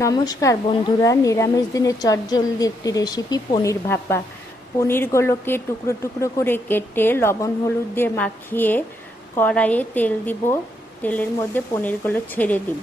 নমস্কার বন্ধুরা, নিরামিষ দিনে চটজলদি একটি রেসিপি পনির ভাপা। পনিরগুলোকে টুকরো টুকরো করে কেটে লবণ হলুদ দিয়ে মাখিয়ে কড়াইয়ে তেল দিব। তেলের মধ্যে পনিরগুলো ছেড়ে দিব।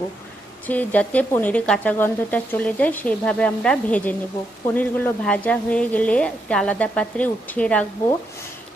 যাতে পনিরের কাঁচা গন্ধটা চলে যায় সেইভাবে আমরা ভেজে নেব। পনিরগুলো ভাজা হয়ে গেলে একটা আলাদা পাত্রে উঠিয়ে রাখব।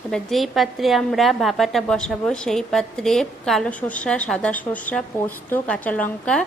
এবার যেই পাত্রে আমরা ভাপাটা বসাবো, সেই পাত্রে কালো সর্ষা, সাদা সর্ষা, পোস্ত, কাঁচা লঙ্কা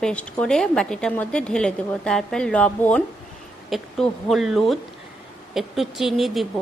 পেস্ট করে বাটিটার মধ্যে ঢেলে দেব। তারপর লবণ, একটু হলুদ, একটু চিনি দিব।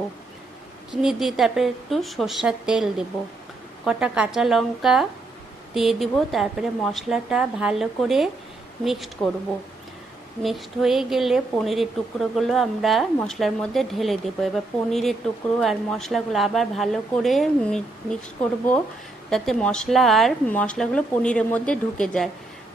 চিনি দিয়ে তারপরে একটু সর্ষার তেল দেব। কটা কাঁচা লঙ্কা দিয়ে দিব। তারপরে মশলাটা ভালো করে মিক্সড করব। মিক্সড হয়ে গেলে পনিরের টুকরোগুলো আমরা মশলার মধ্যে ঢেলে দেবো। এবার পনিরের টুকরো আর মশলাগুলো আবার ভালো করে মিক্স করব। যাতে মশলা আর মশলাগুলো পনিরের মধ্যে ঢুকে যায়।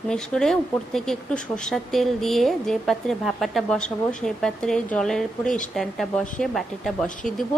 মিক্স করে উপর থেকে একটু সর্ষার তেল দিয়ে যে পাত্রে ভাপাটা বসাবো, সেই পাত্রে জলের উপরে স্ট্যান্ডটা বসিয়ে, বাটিটা বসিয়ে দিব।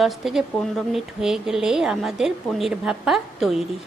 দশ থেকে পনেরো মিনিট হয়ে গেলেই আমাদের পনির ভাপা তৈরি।